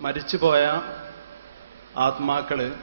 മരിച്ചുപോയ ആത്മാക്കൾ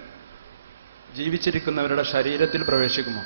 ജീവിച്ചിരിക്കുന്നവരുടെ ശരീരത്തിൽ പ്രവേശിക്കുമോ?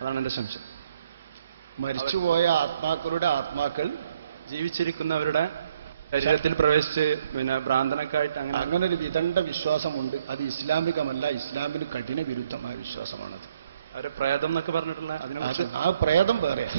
അതാണ് എന്റെ സംശയം. മരിച്ചുപോയ ആത്മാക്കളുടെ ആത്മാക്കൾ ജീവിച്ചിരിക്കുന്നവരുടെ ശരീരത്തിൽ പ്രവേശിച്ച് പിന്നെ ഭ്രാന്തനക്കായിട്ട് അങ്ങനെ അങ്ങനെ ഒരു വിദണ്ഡ വിശ്വാസമുണ്ട്. അത് ഇസ്ലാമികമല്ല ഇസ്ലാമിന് കഠിന വിരുദ്ധമായ വിശ്വാസമാണത്. പ്രേതം എന്നൊക്കെ പറഞ്ഞിട്ടുള്ള ആ പ്രേതം വേറെ.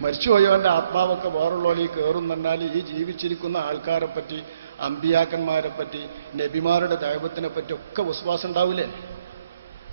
മരിച്ചുപോയവന്റെ ആത്മാവൊക്കെ വേറുള്ളവരിൽ കയറും എന്നാൽ ഈ ജീവിച്ചിരിക്കുന്ന ആൾക്കാരെ പറ്റി അമ്പിയാക്കന്മാരെ പറ്റി നബിമാരുടെ ദൈവത്തിനെ പറ്റി ഒക്കെ വിശ്വാസം ഉണ്ടാവില്ലേ?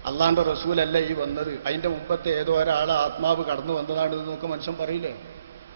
അള്ളാന്റെ റസൂലല്ല ഈ വന്നത്. അതിന്റെ മുമ്പത്തെ ഏതോ ഒരാളെ ആത്മാവ് കടന്നു വന്നതാണ് എന്നൊക്കെ മനുഷ്യൻ പറയില്ലേ?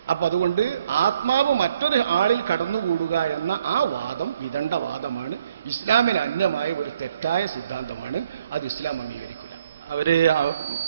അപ്പൊ അതുകൊണ്ട് ആത്മാവ് മറ്റൊരു ആളിൽ കടന്നുകൂടുക എന്ന ആ വാദം വിതണ്ട വാദമാണ് ഇസ്ലാമിന് അന്യമായ ഒരു തെറ്റായ സിദ്ധാന്തമാണ്. അത് ഇസ്ലാം അംഗീകരിക്കില്ല. അവർ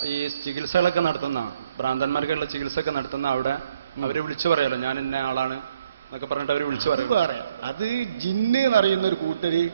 ഈ ചികിത്സകളൊക്കെ നടത്തുന്ന ഭ്രാന്തന്മാർക്കുള്ള ചികിത്സ ഒക്കെ നടത്തുന്ന അവിടെ അവർ വിളിച്ചു പറയാലോ ഞാൻ ഇന്ന ആളാണ് എന്നൊക്കെ പറഞ്ഞിട്ട് അവർ വിളിച്ചു പറയാം. പറയും. അത് ജിന്ന് എന്നറിയുന്ന ഒരു കൂട്ടര്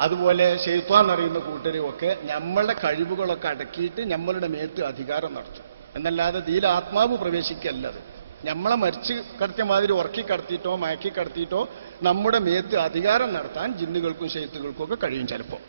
അതുപോലെ ഷെയ്ത്വാൻ എന്നറിയുന്ന കൂട്ടരും ഒക്കെ നമ്മളുടെ കഴിവുകളൊക്കെ അടക്കിയിട്ട് നമ്മളുടെ മേത്ത് അധികാരം നടത്തും. എന്നല്ലാതെ ഇതിൽ ആത്മാവ് പ്രവേശിക്കല്ല അത്. നമ്മളെ മരിച്ച് കടത്തിയ മാതിരി ഉറക്കി കടത്തിയിട്ടോ മയക്കി കടത്തിയിട്ടോ നമ്മുടെ മേത്ത് അധികാരം നടത്താൻ ജിന്നുകൾക്കും ഷെയ്ത്തുകൾക്കും ഒക്കെ കഴിയും ചിലപ്പോൾ.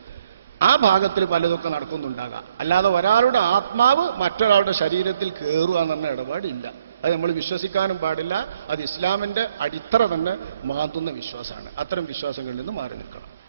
ആ ഭാഗത്തിൽ പലതൊക്കെ നടക്കുന്നുണ്ടാകാം. അല്ലാതെ ഒരാളുടെ ആത്മാവ് മറ്റൊരാളുടെ ശരീരത്തിൽ കയറുക എന്ന ഇടപാടില്ല. അത് നമ്മൾ വിശ്വസിക്കാനും പാടില്ല. അത് ഇസ്ലാമിന്റെ അടിത്തറ തന്നെ മാന്തുന്ന വിശ്വാസമാണ്. അത്തരം വിശ്വാസങ്ങളിൽ നിന്ന് മാറി നിൽക്കണം.